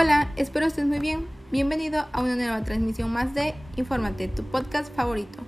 Hola, espero estés muy bien. Bienvenido a una nueva transmisión más de Infórmate, tu podcast favorito.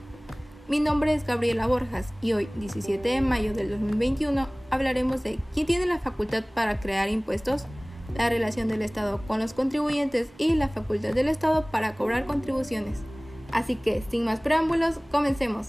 Mi nombre es Gabriela Borjas y hoy, 17 de mayo del 2021, hablaremos de quién tiene la facultad para crear impuestos, la relación del Estado con los contribuyentes y la facultad del Estado para cobrar contribuciones. Así que, sin más preámbulos, comencemos.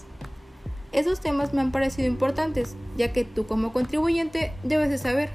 Esos temas me han parecido importantes, ya que tú como contribuyente debes de saber.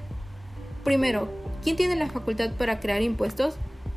Primero, ¿Quién tiene la facultad para crear impuestos?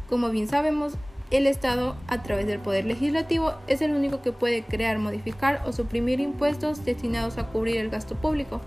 Como bien sabemos, el Estado, a través del Poder Legislativo, es el único que puede crear, modificar o suprimir impuestos destinados a cubrir el gasto público.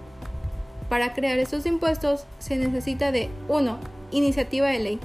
Para crear estos impuestos se necesita de 1. Iniciativa de ley.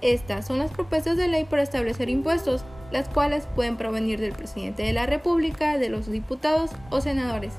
Estas son las propuestas de ley para establecer impuestos, las cuales pueden provenir del presidente de la República, de los diputados o senadores.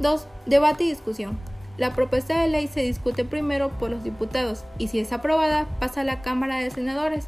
2. Debate y discusión. La propuesta de ley se discute primero por los diputados y si es aprobada pasa a la Cámara de Senadores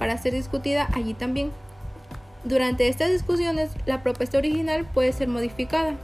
para ser discutida allí también. Durante estas discusiones la propuesta original puede ser modificada.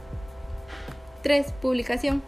3. Publicación.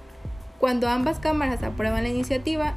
Cuando ambas cámaras aprueban la iniciativa,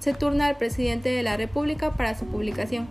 se turna al presidente de la República para su publicación.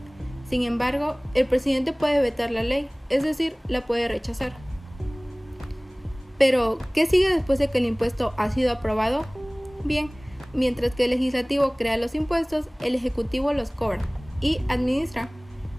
Sin embargo, el presidente puede vetar la ley, es decir, la puede rechazar. Pero, ¿qué sigue después de que el impuesto ha sido aprobado? Bien, mientras que el legislativo crea los impuestos, el ejecutivo los cobra y administra,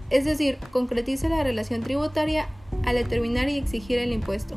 es decir, concretiza la relación tributaria al determinar y exigir el impuesto.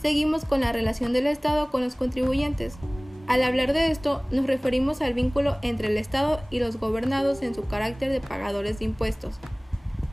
Seguimos con la relación del Estado con los contribuyentes. Al hablar de esto, nos referimos al vínculo entre el Estado y los gobernados en su carácter de pagadores de impuestos.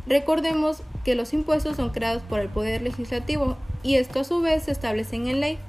Recordemos que los impuestos son creados por el Poder Legislativo y esto a su vez se establece en ley.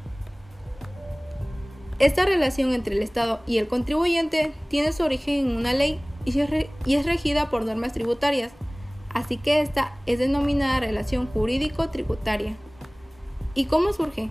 Esta relación entre el Estado y el contribuyente tiene su origen en una ley y es regida por normas tributarias, así que esta es denominada relación jurídico-tributaria. ¿Y cómo surge?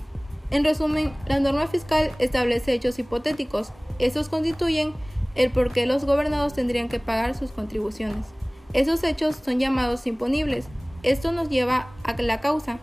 En resumen, la norma fiscal establece hechos hipotéticos. Estos constituyen el por qué los gobernados tendrían que pagar sus contribuciones. Esos hechos son llamados imponibles. Esto nos lleva a la causa,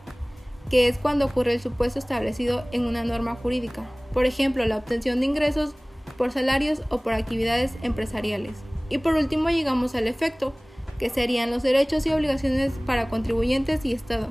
que es cuando ocurre el supuesto establecido en una norma jurídica, por ejemplo, la obtención de ingresos por salarios o por actividades empresariales. Y por último llegamos al efecto, que serían los derechos y obligaciones para contribuyentes y Estado.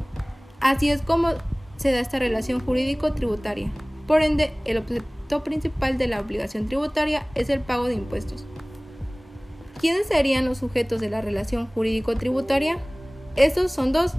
Así es como se da esta relación jurídico-tributaria. Por ende, el objeto principal de la obligación tributaria es el pago de impuestos. ¿Quiénes serían los sujetos de la relación jurídico-tributaria? Estos son dos,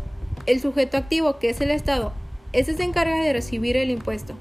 el sujeto activo, que es el Estado, ese se encarga de recibir el impuesto,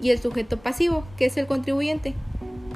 y el sujeto pasivo, que es el contribuyente,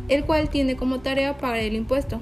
el cual tiene como tarea pagar el impuesto.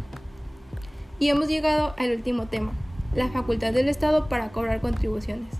Y hemos llegado al último tema, la facultad del Estado para cobrar contribuciones.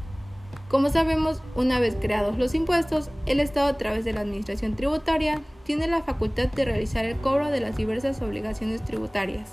Como sabemos, una vez creados los impuestos, el Estado a través de la Administración Tributaria tiene la facultad de realizar el cobro de las diversas obligaciones tributarias.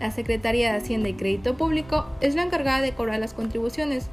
La Secretaría de Hacienda y Crédito Público es la encargada de cobrar las contribuciones,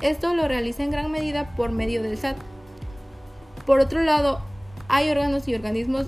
esto lo realiza en gran medida por medio del SAT. Por otro lado, hay órganos y organismos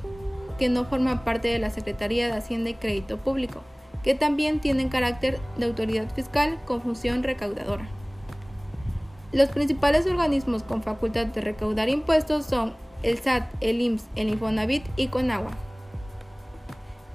que no forman parte de la Secretaría de Hacienda y Crédito Público, que también tienen carácter de autoridad fiscal con función recaudadora. Los principales organismos con facultad de recaudar impuestos son el SAT, el IMSS, el Infonavit y Conagua.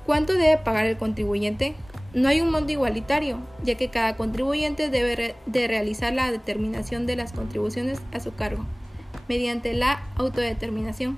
¿Cuánto debe pagar el contribuyente? No hay un monto igualitario, ya que cada contribuyente debe de realizar la determinación de las contribuciones a su cargo, mediante la autodeterminación.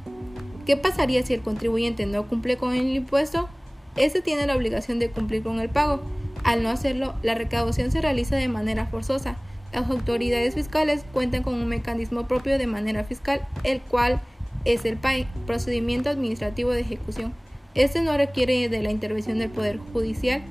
¿Qué pasaría si el contribuyente no cumple con el impuesto? Este tiene la obligación de cumplir con el pago. Al no hacerlo, la recaudación se realiza de manera forzosa. Las autoridades fiscales cuentan con un mecanismo propio de manera fiscal, el cual es el PAE, procedimiento administrativo de ejecución. Este no requiere de la intervención del Poder Judicial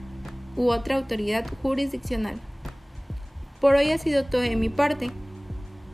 u otra autoridad jurisdiccional. Por hoy ha sido todo de mi parte.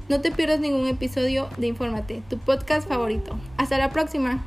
No te pierdas ningún episodio de Infórmate, tu podcast favorito. Hasta la próxima.